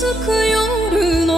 つく夜の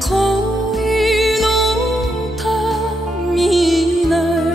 恋のターミナル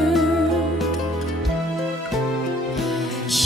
人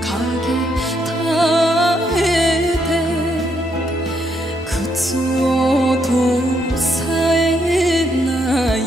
影絶えて靴音さえない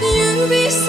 指先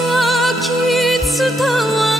伝わる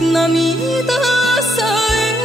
涙さえ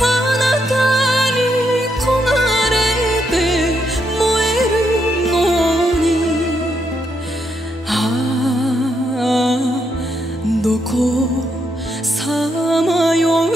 あなたに焦がれて燃えるのに。ああどこさまようの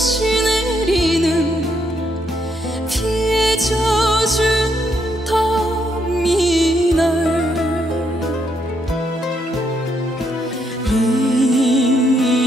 하염없이 내리는 비에 젖은 터미널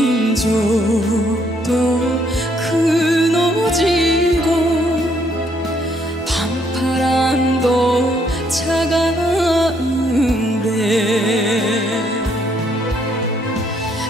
인적도 그너지고 밤바람도 차가운데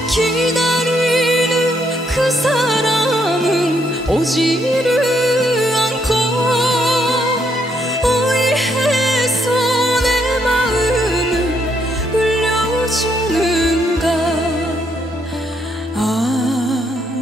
기다리는 그 사람은 오지를 않고 오해해서 내 마음을 울려주는가? 아,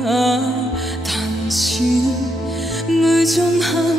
아 당신은 무정한